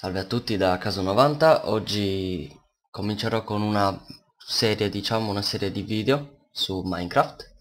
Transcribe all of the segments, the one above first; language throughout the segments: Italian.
Salve a tutti da Caso90, oggi comincerò con una serie, diciamo, una serie di video su Minecraft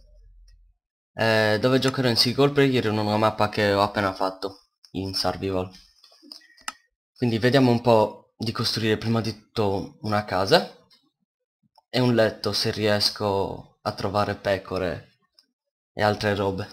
eh, dove giocherò in single player in una mappa che ho appena fatto, in survival. Quindi vediamo un po' di costruire prima di tutto una casa e un letto se riesco a trovare pecore e altre robe.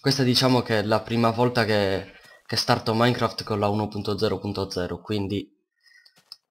Questa diciamo che è la prima volta che che starto Minecraft con la 1.0.0 quindi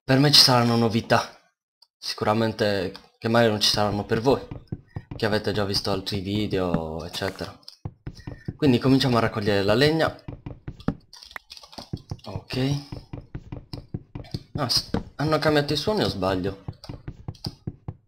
per me ci saranno novità. Sicuramente che magari non ci saranno per voi che avete già visto altri video eccetera. Quindi cominciamo a raccogliere la legna. Ok. Ah, hanno cambiato i suoni o sbaglio?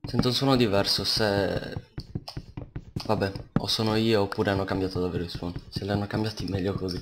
Sento un suono diverso se vabbè o sono io oppure hanno cambiato davvero i suoni. Se li hanno cambiati meglio così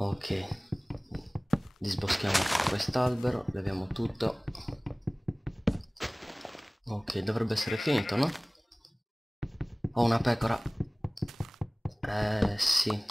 ok. Disboschiamo quest'albero leviamo tutto. Ok dovrebbe essere finito no? ho una pecora. Eh sì.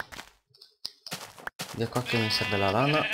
Via qua che mi serve la lana?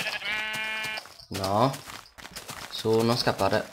No. Su non scappare.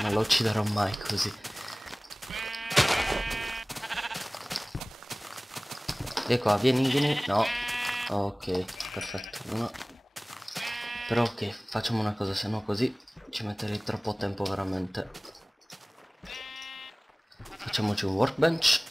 Non lo ucciderò mai così. Vieni qua, vieni, vieni, no ok perfetto. Uno però ok facciamo una cosa se no così ci metterei troppo tempo veramente. Facciamoci un workbench.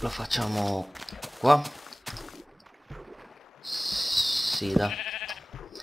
Lo facciamo qua. Sì da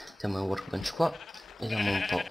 mettiamo un workbench qua. Vediamo un po'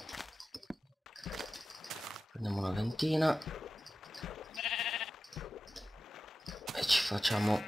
prendiamo una ventina. E ci facciamo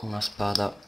una spada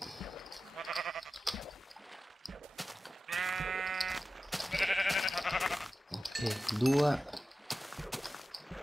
ok due.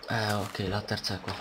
Eh ok la terza è qua.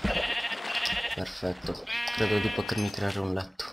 Perfetto. Credo di potermi creare un letto.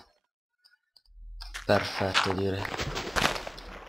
Perfetto direi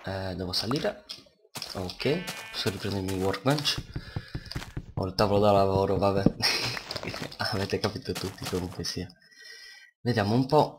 eh, devo salire. Ok posso riprendermi il workbench? Ho il tavolo da lavoro vabbè. Avete capito tutti comunque sia. Vediamo un po'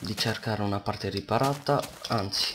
di cercare una parte riparata. Anzi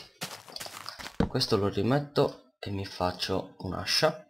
questo lo rimetto e mi faccio un'ascia.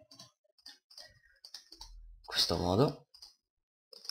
In questo modo.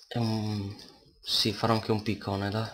E un sì farò anche un piccone dai.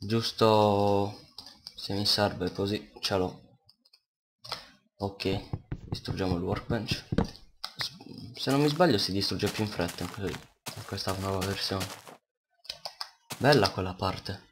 Giusto se mi serve così ce l'ho. Ok distruggiamo il workbench. Se non mi sbaglio si distrugge più in fretta in questa nuova versione. Bella quella parte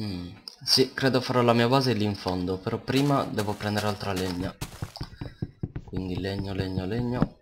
Mm. Sì, credo farò la mia base lì in fondo, però prima devo prendere altra legna. Quindi legno, legno, legno.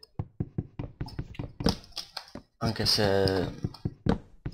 Anche se...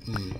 Mm.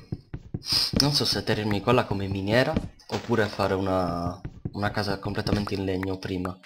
Non so se tenermi quella come miniera, oppure fare una, una casa completamente in legno prima.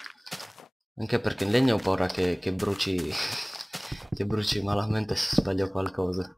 Anche perché in legno ho paura che, che bruci... che bruci malamente se sbaglio qualcosa.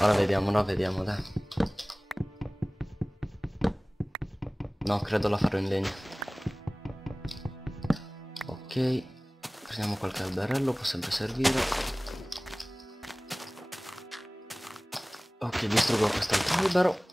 Ora vediamo, no, vediamo, dai. No, credo la farò in legno. Ok. Prendiamo qualche alberello, può sempre servire. Ok, distruggo quest'altro albero.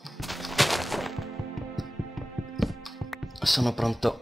Sono pronto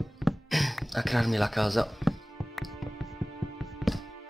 a crearmi la casa.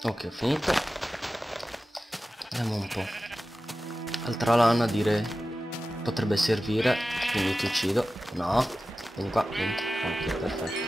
Ok, ho finito. Vediamo un po'. Altra lana direi potrebbe servire, quindi ti uccido. No. Vieni qua, vieni. Ok, perfetto.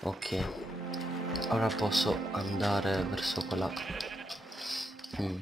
Ok. Ora posso andare verso quella... Hmm.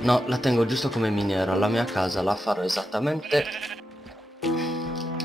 No, la tengo giusto come miniera. La mia casa la farò esattamente... In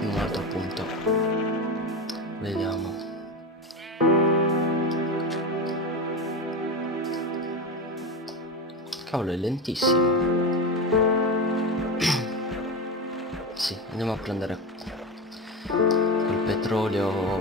un altro punto. Vediamo. Cavolo, è lentissimo. Prendere il petrolio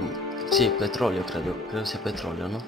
sì petrolio credo credo sia petrolio no?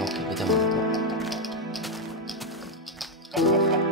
Ok vediamo un po'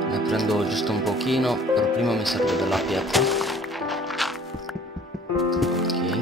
ne prendo giusto un pochino però prima mi serve della pietra. Ok.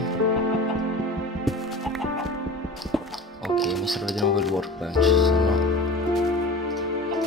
Ok mi serve di nuovo il workbench se no.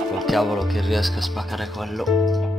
Col cavolo che riesco a spaccare quello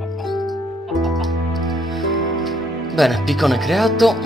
bene piccone creato.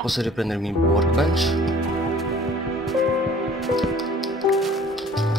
Posso riprendermi il workbench?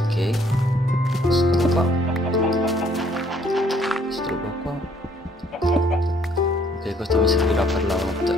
Ok. Sto qua. Distruggo qua. Ok questo mi servirà per la notte.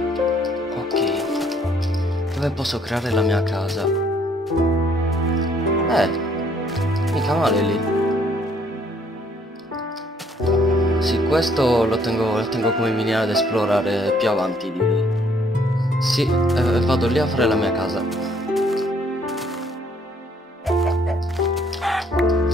Ok. Dove posso creare la mia casa? Eh mica male lì questo lo tengo, lo tengo come miniera ad esplorare più avanti direi sì eh, vado lì a fare la mia casa.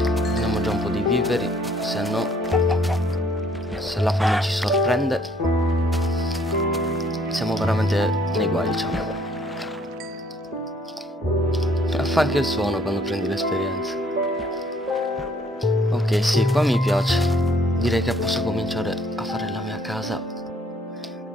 Prendiamo già un po' di viveri se no se la fame ci sorprende siamo veramente nei guai diciamo. Fa anche il suono quando prendi l'esperienza. Ok sì qua mi piace direi che posso cominciare a fare la mia casa.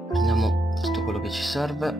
Prendiamo tutto quello che ci serve.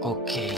Ok.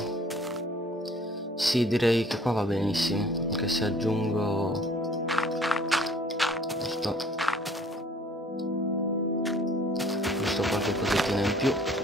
Sì direi che qua va benissimo anche se aggiungo giusto. Giusto qualche cosettina in più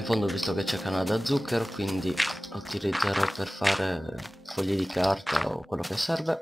in fondo visto che c'è canna da zucchero quindi lo utilizzerò per fare fogli di carta o quello che serve.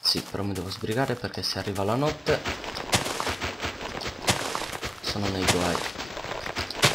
Sì però mi devo sbrigare perché se arriva la notte. Sono nei guai.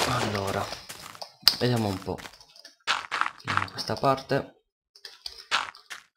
Allora vediamo un po' in questa parte.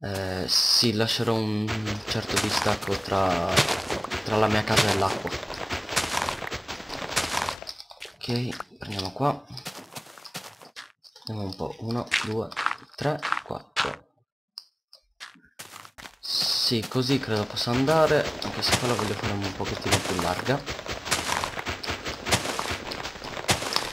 Eh, sì lascerò un certo distacco tra, tra la mia casa e l'acqua ok prendiamo qua. Andiamo un po' 1 2 3 4 sì così credo possa andare anche se quella voglio fare un pochettino più larga.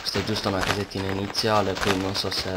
Questa è giusto una casettina iniziale poi non so se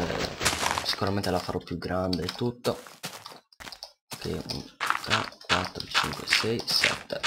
sicuramente la farò più grande e tutto. Ok 1 3 4 5 6 7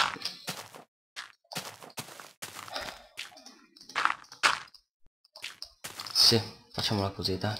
Sì, facciamola così, dai.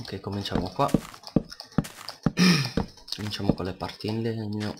Ok, cominciamo qua. cominciamo con le parti in legno.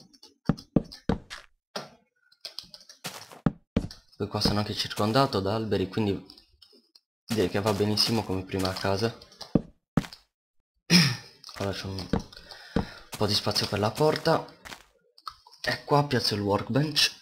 Poi qua sono anche circondato da alberi, quindi direi che va benissimo come prima casa. Ora c'è un po' di spazio per la porta. E qua piazzo il workbench.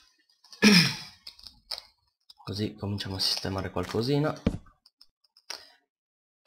Così cominciamo a sistemare qualcosina.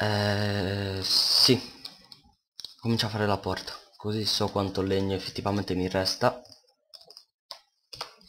Eh, sì. Comincia a fare la porta. Così so quanto legno effettivamente mi resta.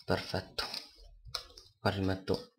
Perfetto. Qua rimetto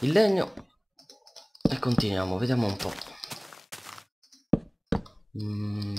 il legno. E continuiamo, vediamo un po'. Mm.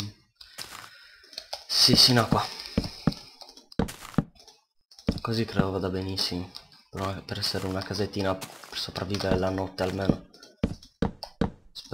Sì, sì, no, qua. Così credo vada benissimo. Per essere una casettina per sopravvivere la notte almeno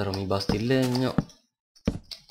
spero mi basti il legno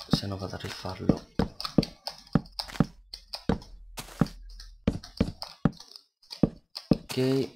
se no vado a rifarlo. Ok.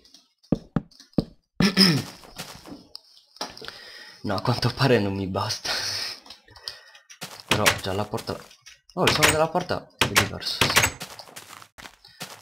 No a quanto pare non mi basta. Però già la porta oh il suono della porta è diverso sì.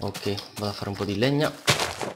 ok vado a fare un po' di legna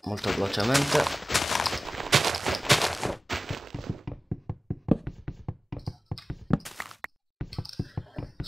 molto velocemente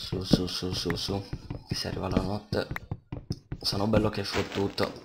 su su su su su. Che si arriva la notte. Sono bello che è fottuto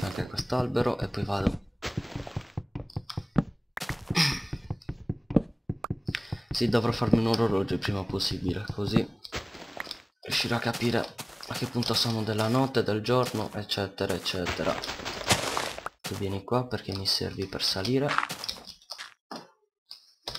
anche quest'albero e poi vado. Sì dovrò farmi un orologio il prima possibile così riuscirò a capire a che punto sono della notte, del giorno eccetera eccetera. Tu vieni qua perché mi servi per salire.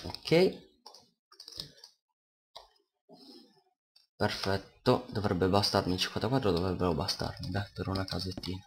Ok Perfetto, dovrebbe bastarmi 54 dovrebbero bastarmi, beh, per una casettina.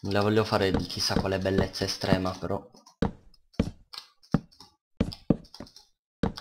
Non la voglio fare di chissà quale bellezza estrema, però.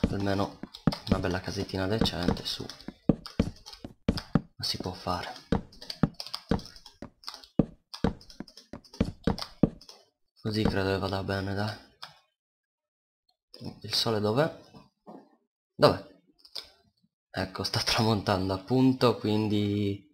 Almeno una bella casettina decente, su. si può fare così credo che vada bene dai il sole dov'è? dov'è? Ecco sta tramontando appunto quindi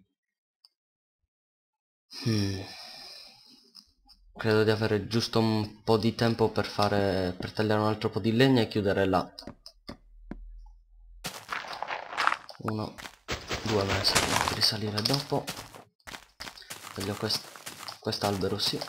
hmm. credo di avere giusto un po' di tempo per fare per tagliare un altro po' di legna e chiudere là uno due mesi per risalire dopo taglio quest quest'albero sì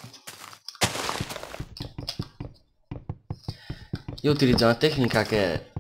io utilizzo una tecnica che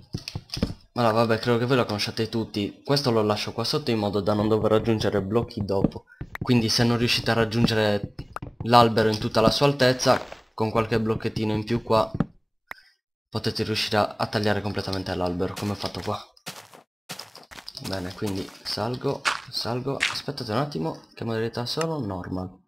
allora vabbè credo che voi la conosciate tutti. Questo lo lascio qua sotto in modo da non dover raggiungere blocchi dopo. Quindi se non riuscite a raggiungere l'albero in tutta la sua altezza con qualche blocchettino in più qua potete riuscire a, a tagliare completamente l'albero come ho fatto qua. Bene quindi salgo salgo. Aspettate un attimo che modalità sono? Normal.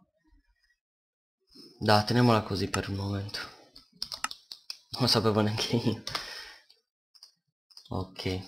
Da teniamola così per il momento. Non sapevo neanche io ok.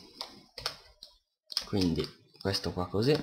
Quindi questo qua così.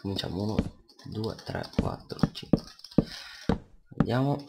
Cominciamo 1 2 3 4 5 andiamo.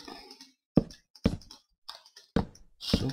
Su.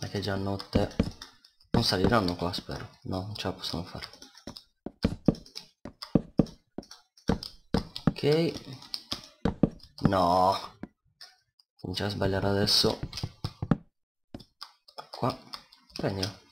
È che già notte. Non saliranno qua spero. No non ce la possono fare. Ok. No. Comincia a sbagliare adesso. Qua. Prendilo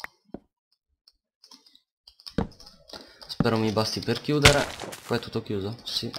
spero mi basti per chiudere. Qua è tutto chiuso? sì.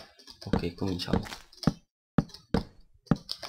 Ok cominciamo.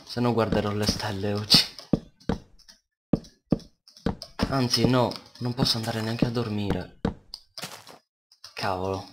Se no guarderò le stelle oggi. Anzi no non posso andare neanche a dormire. Cavolo.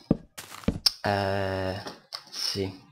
Eh sì.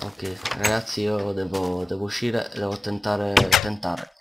Ok ragazzi io devo, devo uscire devo tentare tentare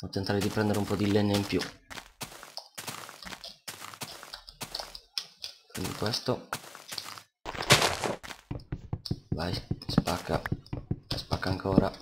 devo tentare di prendere un po' di legna in più. Quindi questo. Vai spacca. Spacca ancora.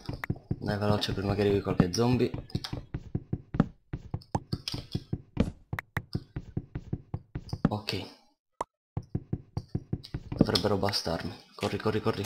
Dai veloce prima che arrivi qualche zombie. Ok. Dovrebbero bastarmi. Corri corri corri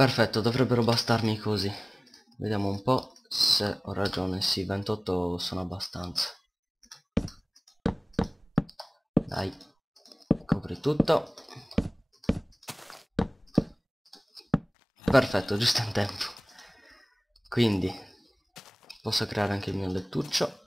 perfetto dovrebbero bastarmi così. Vediamo un po' se ho ragione. Sì 28 sono abbastanza. Dai copri tutto. Perfetto giusto in tempo. Quindi posso creare anche il mio lettuccio.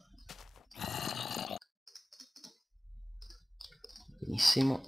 Benissimo.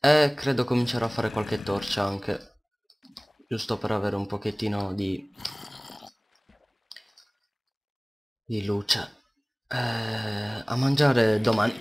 E credo comincerò a fare qualche torcia anche giusto per avere un pochettino di di luce. Eh, a mangiare domani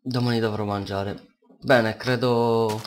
domani dovrò mangiare. Bene credo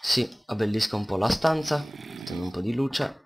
si abbellisca un po' la stanza mettendo un po' di luce.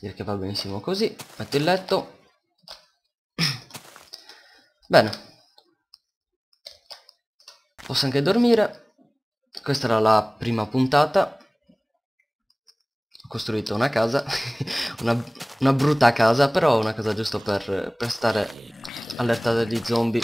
Direi che va benissimo così metto il letto. Bene. Posso anche dormire questa era la prima puntata ho costruito una casa una, una, brutta casa però una casa giusto per, per stare allertata di zombie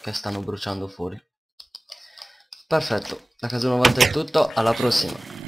che stanno bruciando fuori Perfetto, da caso 90 è tutto, alla prossima.